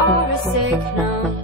are a signal.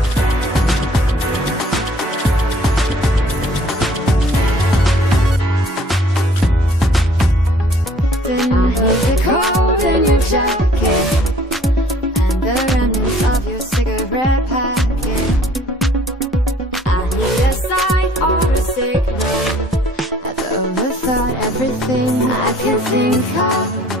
Everything I can think of.